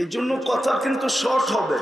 এই জন্য কথা কিন্তু শর্ট হবে।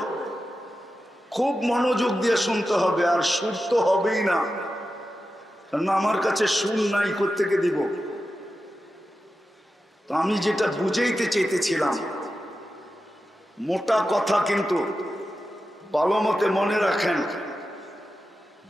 খুব মনোযোগ দিয়ে শুনতে হবে, আর সুর তো হবেই না। আমার কাছে সুর নাই কোথেকে দিব? তো আমি যেটা বুঝাইতে চাইতেছিলাম, মোটা কথা কিন্তু ভালো মতে মনে রাখেন,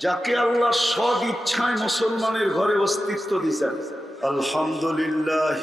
যাকে আল্লাহ সদ ইচ্ছায় মুসলমানের ঘরে অস্তিত্ব দিছেন। আলহামদুলিল্লাহ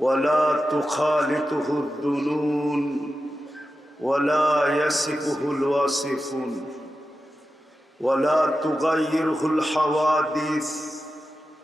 ولا تخالطه الذنون ولا يسفه الواصفون ولا تغيره الحوادث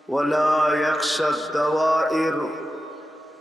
ولا يخشى الدوائر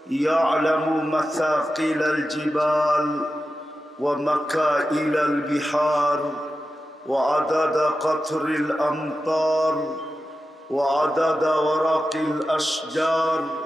يعلم مثاقيل الجبال ومكائل البحار وعدد قطر الأمطار وعدد ورق الأشجار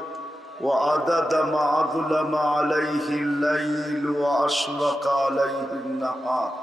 وعدد ما أظلم عليه الليل وأشرق عليه النهار.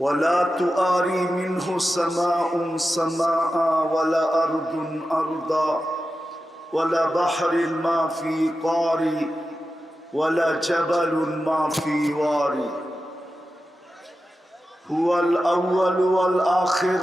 ولا تؤاري منه سماء سماء ولا أرض أرضا ولا بحر ما في قاري ولا جبل ما في واري. هو الأول والآخر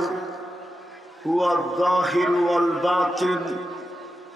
هو الظاهر والباطن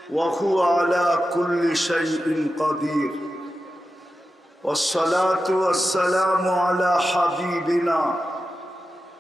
وهو على كل شيء قدير. والصلاة والسلام على حبيبنا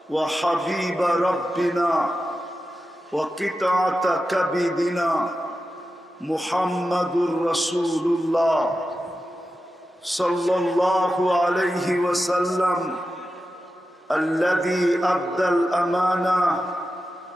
وحبيب ربنا وقطعة كبدنا محمد رسول الله صلى الله عليه وسلم الذي أدى الأمانة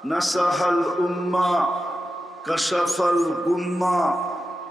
نصح الأمة كشف الغمة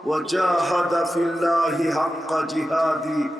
وجاهد في الله حق جهادي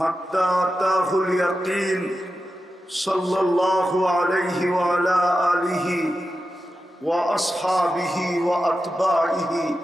حتى أتاه اليقين صلى الله عليه وعلى آله وأصحابه وأتباعه.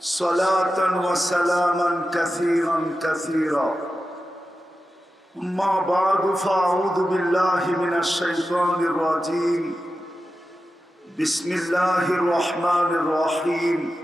صلاة وسلاما كثيرا كثيرا. أما بعد فأعوذ بالله من الشيطان الرجيم. بسم الله الرحمن الرحيم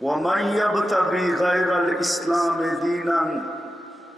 ومن يبتغي غير الإسلام دينا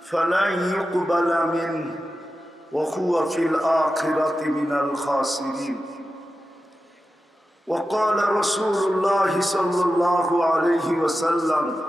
فلن يقبل منه وهو في الآخرة من الخاسرين وقال رسول الله صلى الله عليه وسلم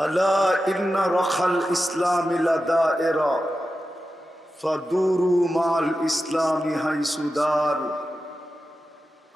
ألا إن رخى الإسلام لدائرة فدوروا مع الإسلام حيث دار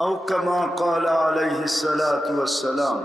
أو كما قال عليه الصلاة والسلام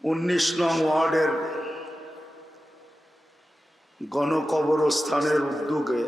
উনিশ নং ওয়ার্ডের গণকবরস্থানের উদ্যোগে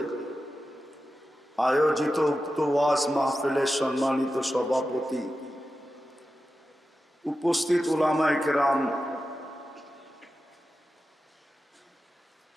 আয়োজিত উক্ত ওয়াজ মাহফিলের সম্মানিত সভাপতি উপস্থিত ওলামায় কেরাম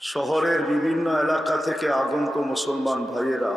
শহরের বিভিন্ন এলাকা থেকে আগন্ত মুসলমান ভাইয়েরা,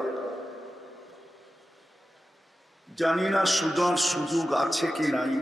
জানি না সুযোগ সুযোগ আছে কি নাই।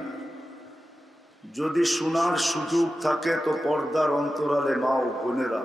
যদি শোনার সুযোগ থাকে তো পর্দার অন্তরালে মা ও বোনেরা।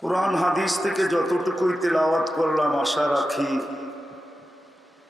কোরআন হাদিস থেকে যতটুকুই তেলাওয়াত করলাম, আশা রাখি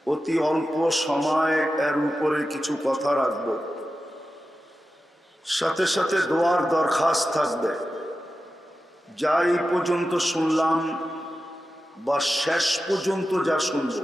অতি অল্প সময় এর উপরে কিছু কথা রাখব। সাথে সাথে দোয়ার দরখাস্ত থাকবে। যা এই পর্যন্ত শুনলাম বা শেষ পর্যন্ত যা শুনব।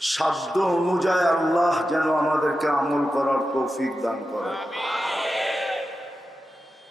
সাধ্য অনুযায়ী আল্লাহ যেন আমাদেরকে আমল করার তৌফিক দান করে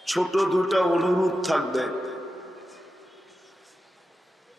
ছোট দুটা অনুরোধ থাকবে।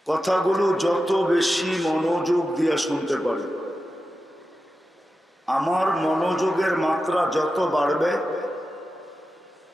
কথাগুলো যত বেশি মনোযোগ দিয়ে শুনতে পারে আমার মনোযোগের মাত্রা যত বাড়বে,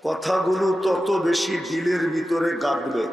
কথাগুলো তত বেশি দিলের ভিতরে গাঁদবে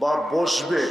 বা বসবে।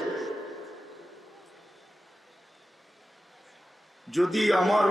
যদি আমার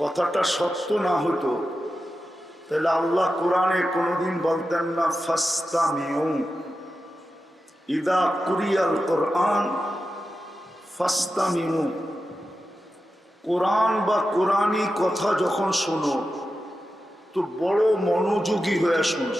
কথাটা সত্য না হতো, তাহলে আল্লাহ কোরআনে কোনোদিন বলতেন না ফাস্তা ইদা কুরিয়াল কোরআন ফাস্তা কোরআন বা কোরআনই কথা যখন শোনো, তো বড় মনোযোগী হয়ে শোনো।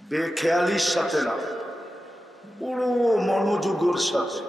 বেখেয়ালির সাথে না, বড় মনোযোগের সাথে।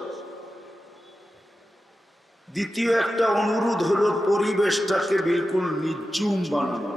দ্বিতীয় একটা অনুরোধ হলো পরিবেশটাকে বিলকুল নির্জুম বানানো।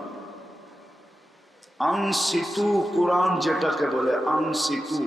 আংসিতু কোরআন যেটাকে বলে আংসিতু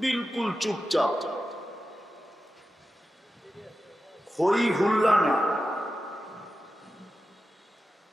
বিলকুল চুপচাপ। হই হুল্লা না।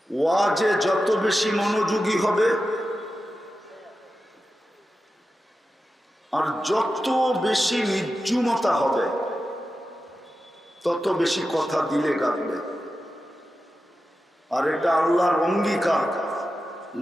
ওয়াজে যত বেশি মনোযোগী হবে, আর যত বেশি নির্জুমতা হবে, তত বেশি কথা দিলে গাবে আর এটা আল্লাহর অঙ্গীকার।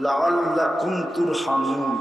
লাল্লা কুন্তুর হানুন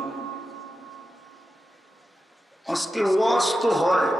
আজকে ওয়াজ তো হয়।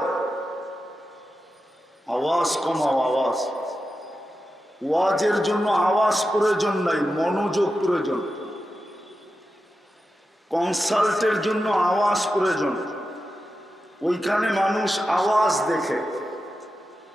আওয়াজ কমাও আওয়াজ। ওয়াজের জন্য আওয়াজ প্রয়োজন নাই, মনোযোগ প্রয়োজন। কনসাল্টের জন্য আওয়াজ প্রয়োজন। ওইখানে মানুষ আওয়াজ দেখে।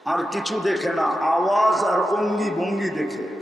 আর কিছু দেখে না, আওয়াজ আর অঙ্গি ভঙ্গি দেখে।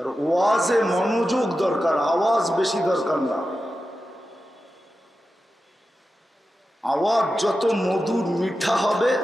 আর ওয়াজে মনোযোগ দরকার, আওয়াজ বেশি দরকার না। আওয়াজ যত মধুর মিঠা হবে,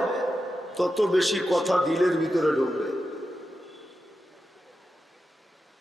তত বেশি কথা দিলের ভিতরে ঢুকবে।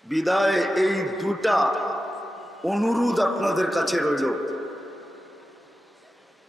বিদায়, এই দুটা অনুরোধ আপনাদের কাছে রইল।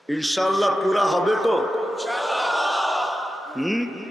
ইনশাল্লাহ পুরা হবে তো? হুম?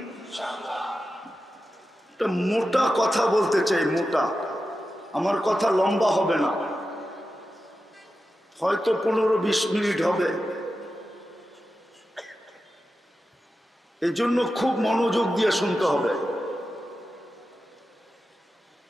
মোটা কথা বলতে চাই, মোটা। আমার কথা লম্বা হবে না। হয়তো পনেরো বিশ মিনিট হবে। এই জন্য খুব মনোযোগ দিয়ে শুনতে হবে।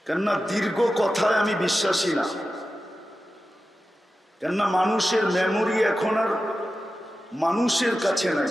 কেননা দীর্ঘ কথায় আমি বিশ্বাসী না। কেননা মানুষের মেমোরি এখন আর মানুষের কাছে নাই।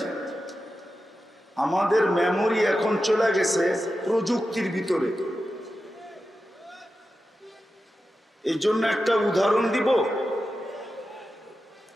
আমাদের মেমোরি এখন চলে গেছে প্রযুক্তির ভিতরে। এই জন্য একটা উদাহরণ দিব।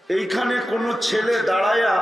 এইখানে কোনো ছেলে দাঁড়ায়া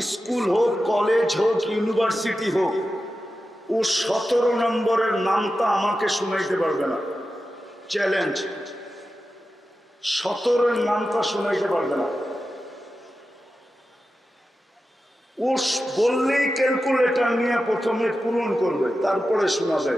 স্কুল হোক, কলেজ হোক, ইউনিভার্সিটি হোক, ও সতেরো নম্বরের নামটা আমাকে শুনাইতে পারবে না। চ্যালেঞ্জ সতেরোর নামটা শুনাইতে পারবে না। ও বললেই ক্যালকুলেটার নিয়ে প্রথমে পূরণ করবে, তারপরে শোনাবে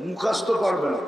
মুখাস্ত পারবে না।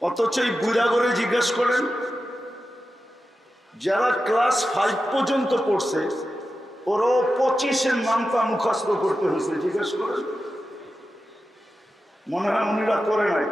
অথচ এই বুড়া জিজ্ঞেস করেন, যারা ক্লাস ফাইভ পর্যন্ত পড়ছে ওরাও পঁচিশের নামটা মুখাস্ত করতে হয়েছে, জিজ্ঞেস করেন মনে হয় উনিরা করে নাই।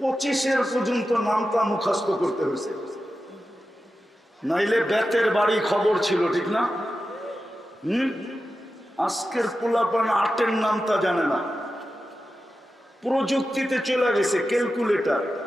পঁচিশের পর্যন্ত নামটা মুখাস্ত করতে হয়েছে। নাইলে বেতের বাড়ি খবর ছিল, ঠিক না? হুম? আজকের পোলাপান আটের নামটা জানে না। প্রযুক্তিতে চলে গেছে, ক্যালকুলেটর।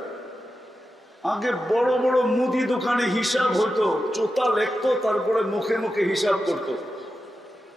আগে বড় বড় মুদি দোকানে হিসাব হতো চোতা লেখতো, তারপরে মুখে মুখে হিসাব করত।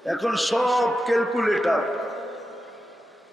এখন সব ক্যালকুলেটর।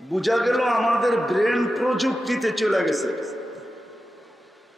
বোঝা গেল আমাদের ব্রেন প্রযুক্তিতে চলে গেছে।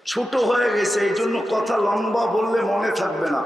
ছোট হয়ে গেছে, এই জন্য কথা লম্বা বললে মনে থাকবে না।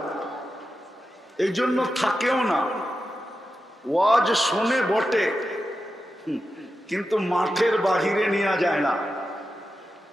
এই জন্য থাকেও না। ওয়াজ শোনে বটে। কিন্তু মাঠের বাহিরে নেওয়া যায় না।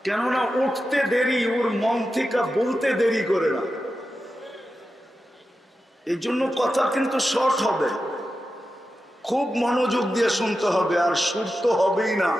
কেননা উঠতে দেরি, ওর মন থেকে বলতে দেরি করে না। এই জন্য কথা কিন্তু শর্ট হবে। খুব মনোযোগ দিয়ে শুনতে হবে, আর সুর তো হবেই না।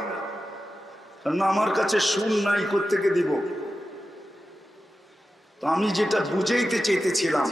কারণ আমার কাছে সুর নাই কোথেকে দিব? তো আমি যেটা বুঝাইতে চাইতেছিলাম,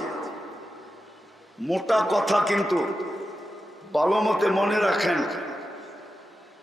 মোটা কথা কিন্তু ভালো মতে মনে রাখেন।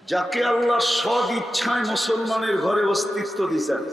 যাকে আল্লাহ সদ ইচ্ছায় মুসলমানের ঘরে অস্তিত্ব দিছেন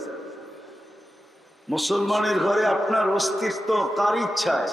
মুসলমানের ঘরে আপনার অস্তিত্ব কার ইচ্ছায়?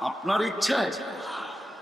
আপনার ইচ্ছায়?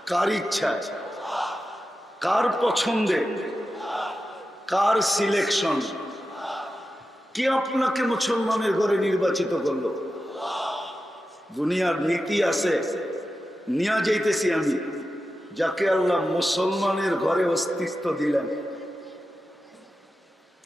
কার ইচ্ছায়? কার পছন্দে? কার সিলেকশন কে আপনাকে মুসলমানের ঘরে নির্বাচিত করল? দুনিয়ার নীতি আছে। নিয়ে যাইতেছি আমি। যাকে আল্লাহ মুসলমানের ঘরে অস্তিত্ব দিলেন।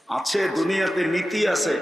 আছে, দুনিয়াতে নীতি আছে।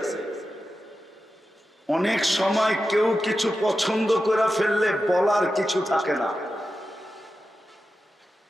অনেক সময় কেউ কিছু পছন্দ করে ফেললে বলার কিছু থাকে না।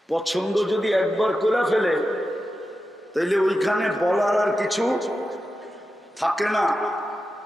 পছন্দ যদি একবার করে ফেলে, তাইলে ওইখানে বলার আর কিছু থাকে না।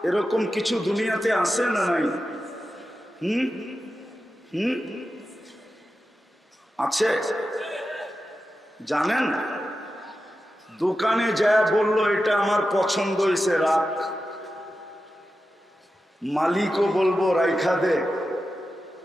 এরকম কিছু দুনিয়াতে আসে না নাই? হুম? হুম? আছে? জানেন? দোকানে যা বলল, এটা আমার পছন্দ হয়েছে রাখ। মালিকও বলব রাইখা দে।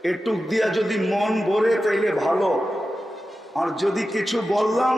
এটুক দিয়া যদি মন ভরে তাইলে ভালো। আর যদি কিছু বললাম,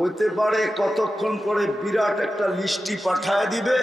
হইতে পারে কতক্ষণ পরে বিরাট একটা লিস্টি পাঠায় দিবে,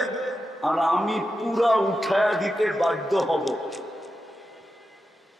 আর আমি পুরা উঠায় দিতে বাধ্য হব।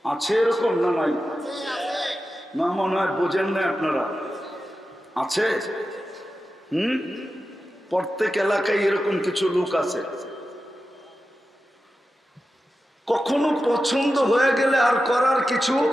আছে এরকম না নাই? না মনে হয় বোঝেন না আপনারা। আছে? হুম? প্রত্যেক এলাকায় এরকম কিছু লোক আছে। কখনো পছন্দ হয়ে গেলে আর করার কিছু?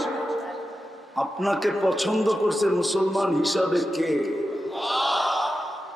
আপনাকে পছন্দ করছে মুসলমান হিসাবে কে?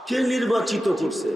কে নির্বাচিত করছে?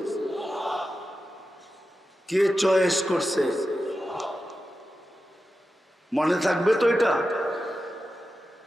কে চয়েস করছে? মনে থাকবে তো এটা?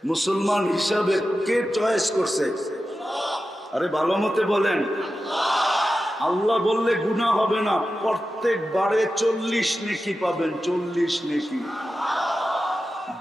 মুসলমান হিসাবে কে চয়েস করছে? আরে ভালো মতে বলেন। আল্লাহ বললে গুণা হবে না। প্রত্যেক বারে চল্লিশ নেকি পাবেন, চল্লিশ নেকি।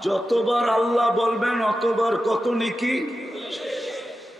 যতবার আল্লাহ বলবেন, অতবার কত নেকি?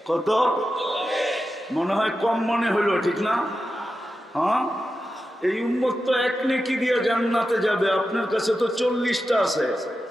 কত? মনে হয় কম মনে হইল, ঠিক না? হ্যাঁ? এই উম্মত তো এক নেকি দিয়ে জান্নাতে যাবে, আপনার কাছে তো চল্লিশটা আছে।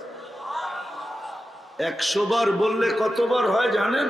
একশো বার বললে কতবার হয় জানেন?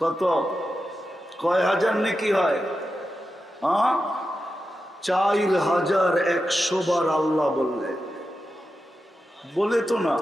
কত? কয় হাজার নেকি হয়? চার হাজার একশো বার আল্লাহ বললে। বলে তো না।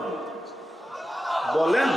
বলেন।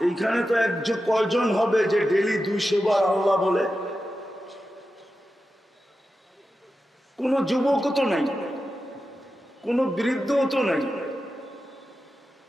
এইখানে তো একজন কয়জন হবে যে ডেলি দুইশো বার আল্লাহ বলে? কোনো যুবকও তো নাই। কোনো বৃদ্ধও তো নাই।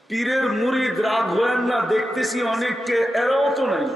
পীরের মুরিদ রাগ হয়েন না, দেখতেছি অনেককে, এরাও তো নাই।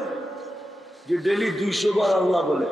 যে ডেলি দুইশো বার আল্লাহ বলে।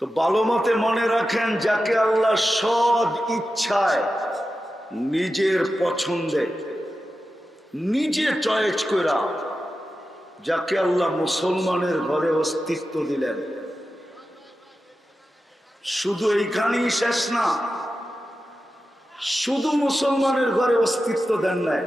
তো ভালো মতে মনে রাখেন, যাকে আল্লাহ সদ ইচ্ছায় নিজের পছন্দে, নিজে চয়েস করা যাকে আল্লাহ মুসলমানের ঘরে অস্তিত্ব দিলেন। শুধু এইখানেই শেষ না শুধু মুসলমানের ঘরে অস্তিত্ব দেন নাই।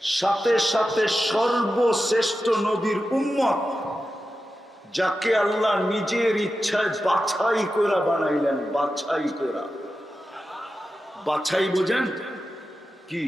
সাথে সাথে সর্বশ্রেষ্ঠ নবীর উম্মত, যাকে আল্লাহ নিজের ইচ্ছায় বাছাই করা বানাইলেন, বাছাই করা বাছাই বোঝেন? কি?